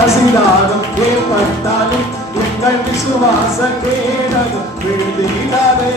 பசிதாகம் ஏற்பட்டாலும் எங்கள் விசுவாச கேடகம் விழுதிடாதே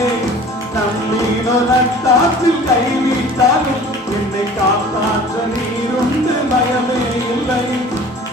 நம்மீனோ நட்டாற்றில் கைவிட்டாலும் என்னை காப்பாற்ற நீருண்டு பயமே இல்லை.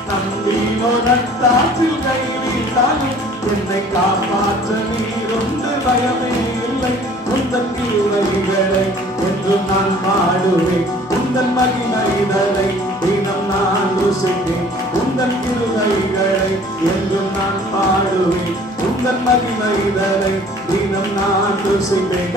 நம்மீனோ நட்டாற்றில் கைவிட்டாலும் என்னை காப்பாற்ற நீருண்டு பயமே இல்லை. உந்தன் கிருவைகளை என்றும் நான் பாடுவேன். உந்தன் மகிமைதலை தினம் நான் ருசிப்பேன். உந்தன் மகிமைகளை என்றும் நான் பாடுவேன். உங்கள் மகிமைகளை தினம் நான் ருசிப்பேன்.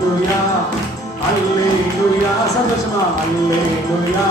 குயா அல்லே குயா சந்தோஷமா? அல்லே குயா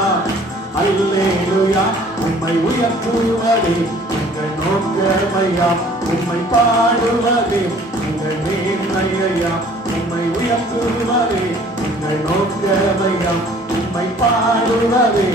அல்லே குயா உண்மை உயர்த்துவதே எங்கள் நோக்கமையா? உண்மை பாடுவதே எங்கள் நேர்மையா உண்மை உயர்த்துவதே எங்கள் நோக்கமையா? உண்மை பாடுவதே